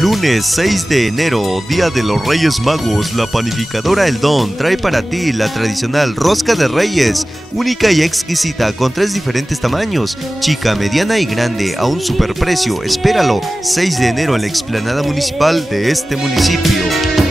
Lunes 6 de enero, Día de los Reyes Magos, la panificadora El Don trae para ti la tradicional rosca de reyes, única y exquisita con tres diferentes tamaños, chica, mediana y grande, a un superprecio. Espéralo, 6 de enero en la explanada municipal de este municipio.